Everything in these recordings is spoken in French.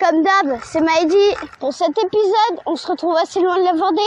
Comme d'hab, c'est Maïdi. Pour cet épisode, on se retrouve assez loin de la Vendée.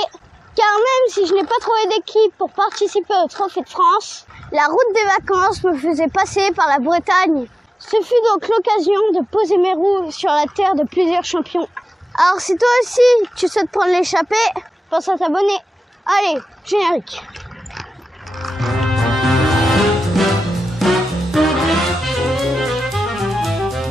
Car même si je n'ai pas trouvé d'équipe pour participer au Trophée de France, la route des vacances me faisait passer par la Bretagne. Ce fut donc l'occasion de poser mes roues sur la terre de plusieurs champions. Alors si toi aussi tu souhaites prendre l'échappée, pense à t'abonner. Allez, générique.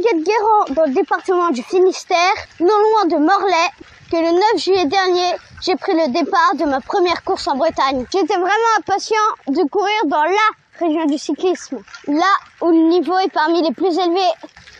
C'est à Plouguet-Guérand, dans le département du Finistère, non loin de Morlaix, que le 9 juillet dernier, j'ai pris le départ de ma première course en Bretagne. J'étais vraiment impatient de courir dans la région du cyclisme, là où le niveau est parmi les plus élevés.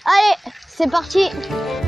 Allez, c'est parti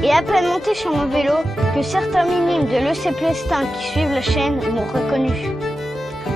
Et à peine monté sur mon vélo, que certains minimes de l'EC Plestin qui suivent la chaîne m'ont reconnu.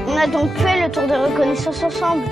On a donc fait le tour de reconnaissance ensemble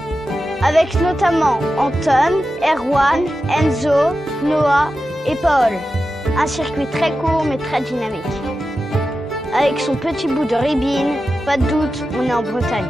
avec notamment Anton, Erwan, Enzo, Noah et Paul. Un circuit très court mais très dynamique. Avec son petit bout de ribine, pas de doute, on est en Bretagne.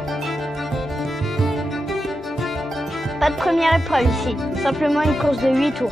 Pas de première épreuve ici, simplement une course de 8 tours.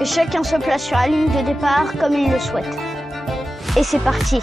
Et chacun se place sur la ligne de départ comme il le souhaite. Et c'est parti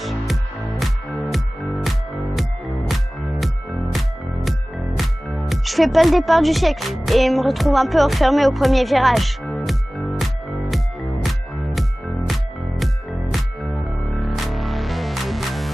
fais pas le départ du siècle et me retrouve un peu enfermé au premier virage.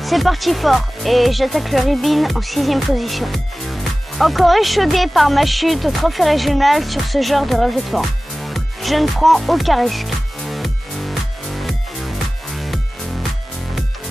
C'est parti fort et j'attaque le ribbon en sixième position. Encore échaudé par ma chute au trophée régional sur ce genre de revêtement. Je ne prends aucun risque.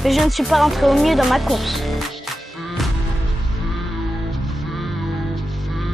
Mais je ne suis pas rentré au mieux dans ma course.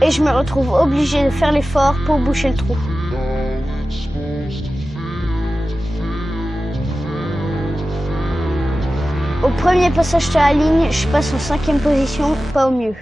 Et je me retrouve obligé de faire l'effort pour boucher le trou. Au premier passage de la ligne, je passe en cinquième position, pas au mieux.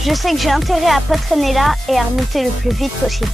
Je sais que j'ai intérêt à pas traîner là et à remonter le plus vite possible.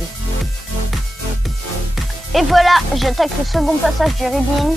Et voilà, j'attaque le second passage du ribbon.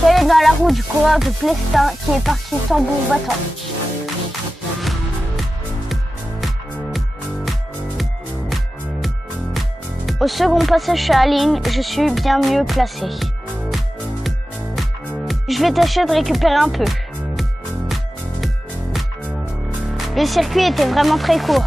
Quelle est dans la roue du coureur de Plestin qui est parti tambour battant? Au second passage sur la ligne, je suis bien mieux placé. Je vais tâcher de récupérer un peu. Le circuit était vraiment très court,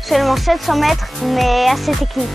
seulement 700 mètres, mais assez technique.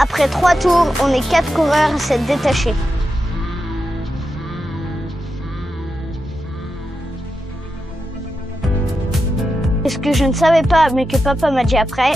Après trois tours, on est quatre coureurs à s'être détachés. Ce que je ne savais pas, mais que papa m'a dit après,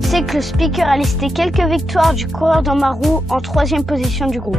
c'est que le speaker a listé quelques victoires du coureur dans ma roue en troisième position du groupe,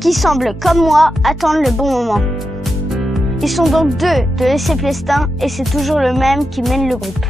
qui semble, comme moi, attendre le bon moment. Ils sont donc deux de l'essai Plestin et c'est toujours le même qui mène le groupe.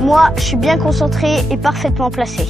Moi, je suis bien concentré et parfaitement placé.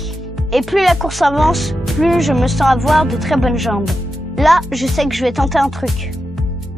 Et plus la course avance, plus je me sens avoir de très bonnes jambes. Là, je sais que je vais tenter un truc.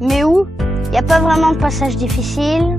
Mais où Il n'y a pas vraiment de passage difficile.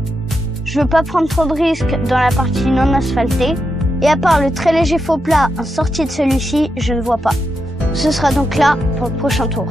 Je veux pas prendre trop de risques dans la partie non asphaltée. Et à part le très léger faux plat en sortie de celui-ci, je ne vois pas. Ce sera donc là pour le prochain tour.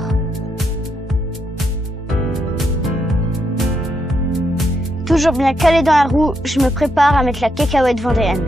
Toujours bien calé dans la roue, je me prépare à mettre la cacahuète vendéenne.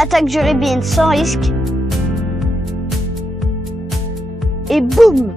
Attaque du ribbon sans risque. Et boum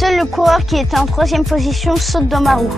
Seul le coureur qui était en troisième position saute dans ma roue.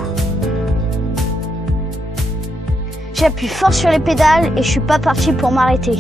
J'appuie fort sur les pédales et je suis pas parti pour m'arrêter.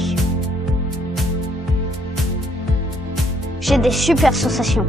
J'ai des super sensations.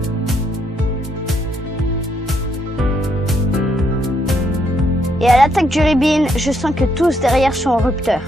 Et à l'attaque du ribbon, je sens que tous derrière sont en rupteur.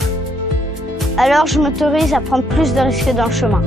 Alors je m'autorise à prendre plus de risques dans le chemin.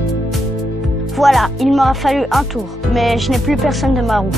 Voilà, il m'aura fallu un tour, mais je n'ai plus personne de ma roue.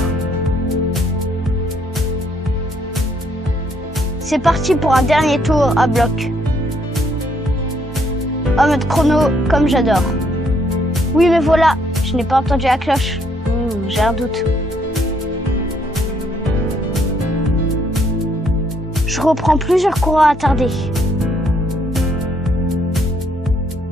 C'est parti pour un dernier tour à bloc. En mode chrono, comme j'adore. Oui, mais voilà, je n'ai pas entendu la cloche. Hmm, J'ai un doute. je reprends plusieurs courants attardés.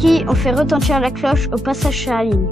Qui on fait retentir la cloche au passage sur la ligne.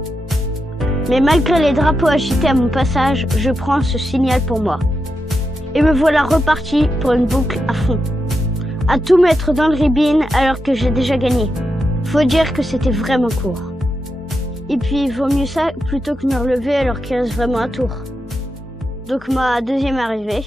Mais malgré les drapeaux agités à mon passage, je prends ce signal pour moi. Et me voilà reparti pour une boucle à fond. À tout mettre dans le ribbon alors que j'ai déjà gagné. Faut dire que c'était vraiment court. Et puis, il vaut mieux ça plutôt que me relever alors qu'il reste vraiment un tour. Donc, ma deuxième arrivée.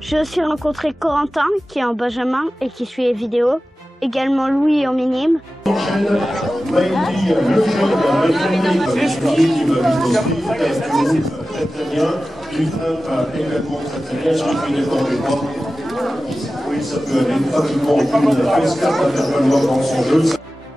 J'ai aussi rencontré Corentin, qui est en Benjamin et qui suit les vidéos. Également Louis en minime.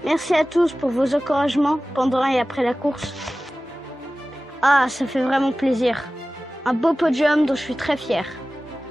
Merci à tous pour vos encouragements pendant et après la course. Ah, ça fait vraiment plaisir. Un beau podium dont je suis très fier.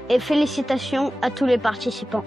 Et félicitations à tous les participants.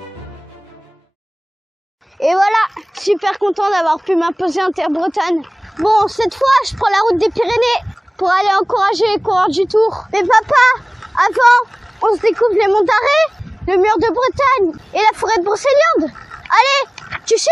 Et voilà, super content d'avoir pu m'imposer en terre bretonne. Bon, cette fois, je prends la route des Pyrénées pour aller encourager les coureurs du Tour. Mais papa, avant, on se découvre les monts d'arrêt, le mur de Bretagne et la forêt de Brocéliande. Allez, tu sais